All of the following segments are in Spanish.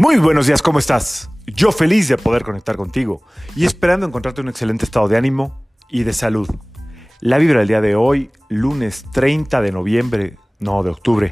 Muy buenos días, ¿cómo estás? Yo feliz de poder conectar contigo y esperando encontrarte un excelente estado de ánimo y de salud. La vibra del día de hoy, lunes 30 de noviembre, no, de octubre,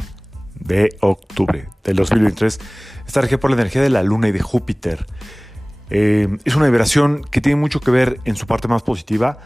de octubre del 2023, está regida por la energía de la luna y de Júpiter. Eh, es una vibración que tiene mucho que ver en su parte más positiva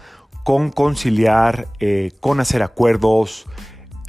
con conciliar, eh, con hacer acuerdos,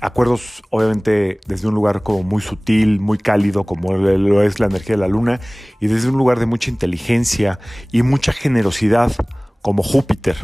acuerdos obviamente desde un lugar como muy sutil, muy cálido, como lo es la energía de la luna, y desde un lugar de mucha inteligencia y mucha generosidad, como Júpiter.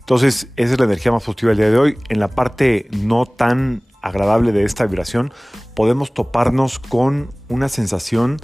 Entonces, esa es la energía más positiva del día de hoy. En la parte no tan agradable de esta vibración, podemos toparnos con una sensación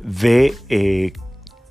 de eh,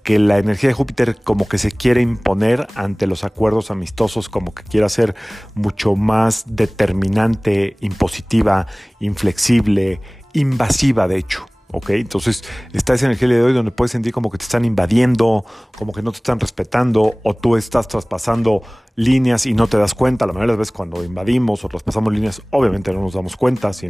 que la energía de Júpiter como que se quiere imponer ante los acuerdos amistosos, como que quiere ser mucho más determinante, impositiva, inflexible, invasiva de hecho. ¿ok? Entonces está esa energía de hoy donde puedes sentir como que te están invadiendo, como que no te están respetando o tú estás traspasando líneas y no te das cuenta. La mayoría de las veces cuando invadimos o traspasamos líneas, obviamente no nos damos cuenta, si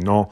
no,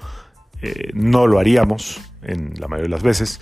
eh, no lo haríamos en la mayoría de las veces.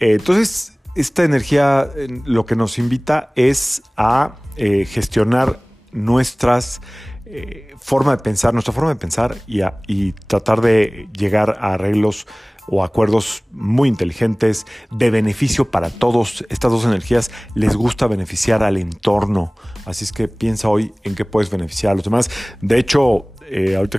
Eh, entonces esta energía lo que nos invita es a eh, gestionar nuestras eh, forma de pensar, nuestra forma de pensar y, tratar de llegar a arreglos o acuerdos muy inteligentes de beneficio para todos. Estas dos energías les gusta beneficiar al entorno. Así es que piensa hoy en qué puedes beneficiar a los demás. De hecho, eh, ahorita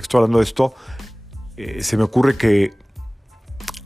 que estoy hablando de esto, se me ocurre que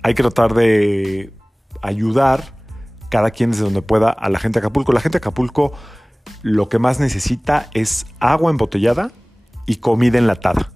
hay que tratar de ayudar cada quien desde donde pueda a la gente de Acapulco. La gente de Acapulco lo que más necesita es agua embotellada y comida enlatada.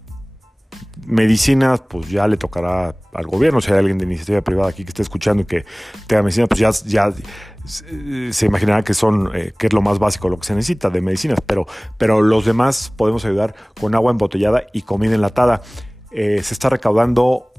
Medicinas, pues ya le tocará al gobierno. Si hay alguien de iniciativa privada aquí que esté escuchando y que tenga medicina, pues ya, ya se imaginará que son, eh, es lo más básico lo que se necesita de medicinas. Pero, pero los demás podemos ayudar con agua embotellada y comida enlatada. Eh, se está recaudando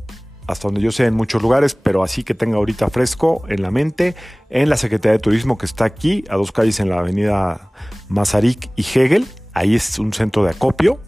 hasta donde yo sé, en muchos lugares, pero así que tenga ahorita fresco en la mente, en la Secretaría de Turismo que está aquí, a dos calles en la avenida Mazarik y Hegel, ahí es un centro de acopio,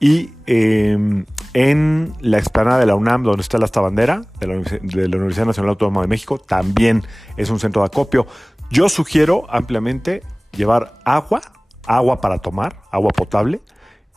y em, en la explanada de la UNAM, donde está la bandera de la, de la Universidad Nacional Autónoma de México, también es un centro de acopio. Yo sugiero ampliamente llevar agua, agua para tomar, agua potable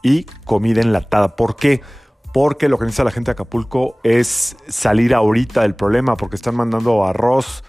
y comida enlatada. ¿Por qué? porque lo que necesita la gente de Acapulco es salir ahorita del problema, porque están mandando arroz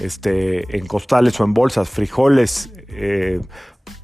este, en costales o en bolsas, frijoles eh,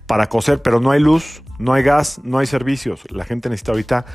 para cocer, pero no hay luz, no hay gas, no hay servicios. La gente necesita ahorita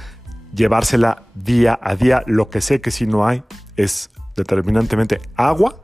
llevársela día a día. Lo que sé que sí no hay es determinantemente agua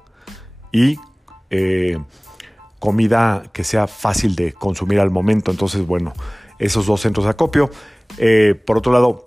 y eh, comida que sea fácil de consumir al momento. Entonces, bueno, esos dos centros de acopio. Eh, por otro lado,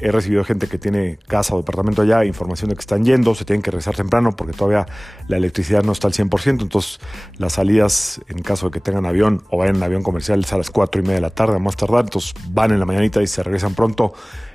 He recibido gente que tiene casa o departamento allá, información de que están yendo, se tienen que regresar temprano porque todavía la electricidad no está al 100%, entonces las salidas, en caso de que tengan avión o vayan en avión comercial, es a las 4 y media de la tarde, a más tardar, entonces van en la mañanita y se regresan pronto.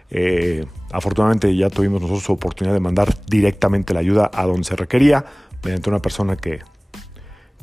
Eh, afortunadamente ya tuvimos nosotros oportunidad de mandar directamente la ayuda a donde se requería, mediante una persona que,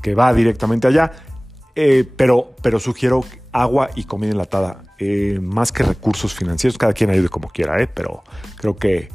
que va directamente allá. Eh, pero, pero sugiero agua y comida enlatada, eh, más que recursos financieros, cada quien ayude como quiera, eh, pero creo que,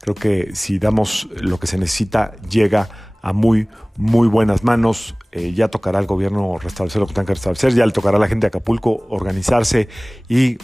creo que si damos lo que se necesita, llega a muy, muy buenas manos. ya tocará al gobierno restablecer lo que tenga que restablecer, ya le tocará a la gente de Acapulco organizarse y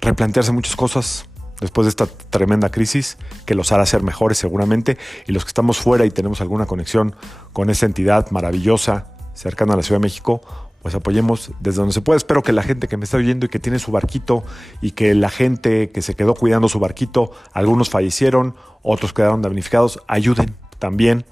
replantearse muchas cosas después de esta tremenda crisis que los hará ser mejores seguramente y los que estamos fuera y tenemos alguna conexión con esa entidad maravillosa cercana a la Ciudad de México, pues apoyemos desde donde se pueda. Espero que la gente que me está oyendo y que tiene su barquito y que la gente que se quedó cuidando su barquito, algunos fallecieron, otros quedaron damnificados, ayuden también.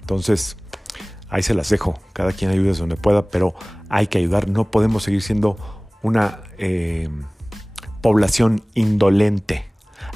Entonces, ahí se las dejo. Cada quien ayude desde donde pueda, pero hay que ayudar. No podemos seguir siendo una eh, población indolente,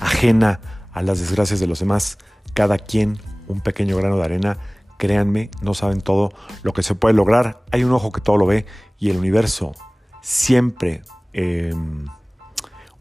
ajena a las desgracias de los demás. Cada quien un pequeño grano de arena créanme, no saben todo lo que se puede lograr. Hay un ojo que todo lo ve y el universo siempre em,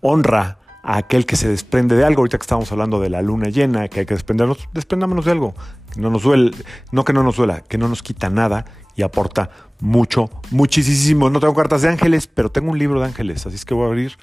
honra a aquel que se desprende de algo. Ahorita que estamos hablando de la luna llena, que hay que desprendernos, desprendámonos de algo. No nos duele, no que no nos duela, que no nos quita nada y aporta mucho, muchísimo. No tengo cartas de ángeles, pero tengo un libro de ángeles, así es que voy a abrir.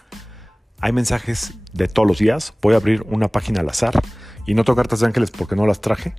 Hay mensajes de todos los días. Voy a abrir una página al azar y no tengo cartas de ángeles porque no las traje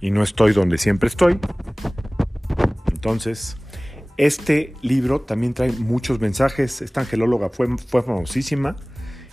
y no estoy donde siempre estoy. Entonces, este libro también trae muchos mensajes. Esta angelóloga fue, famosísima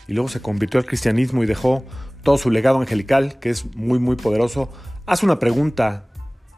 y luego se convirtió al cristianismo y dejó todo su legado angelical, que es muy, muy poderoso. Haz una pregunta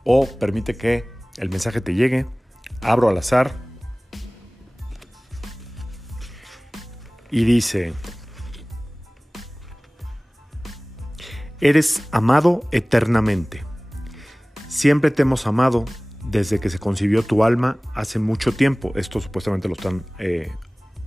o permite que el mensaje te llegue. Abro al azar. Y dice, eres amado eternamente. Siempre te hemos amado desde que se concibió tu alma hace mucho tiempo. Esto supuestamente lo están eh,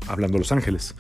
hablando los ángeles.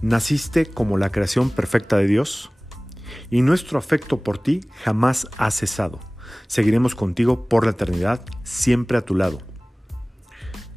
Naciste como la creación perfecta de Dios y nuestro afecto por ti jamás ha cesado. Seguiremos contigo por la eternidad, siempre a tu lado.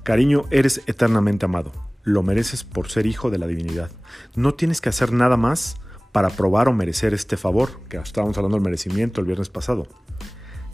Cariño, eres eternamente amado. Lo mereces por ser hijo de la divinidad. No tienes que hacer nada más para probar o merecer este favor, que estábamos hablando del merecimiento el viernes pasado.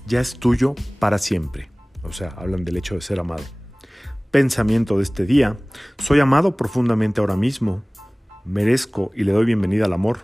Ya es tuyo para siempre. O sea, hablan del hecho de ser amado. Pensamiento de este día. Soy amado profundamente ahora mismo merezco y le doy bienvenida al amor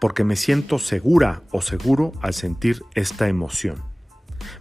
porque me siento segura o seguro al sentir esta emoción.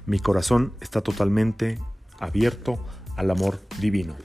Mi corazón está totalmente abierto al amor divino.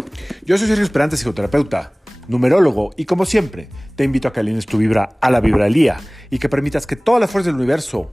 Yo soy Sergio Esperante, psicoterapeuta, numerólogo, y como siempre, te invito a que alines tu vibra a la vibralía y que permitas que todas las fuerzas del universo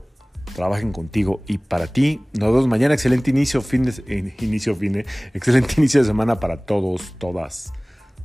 trabajen contigo y para ti. Nos vemos mañana. Excelente inicio, fin de, eh, inicio, fin de, excelente inicio de semana para todos, todas.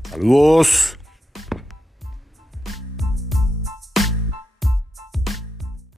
Saludos.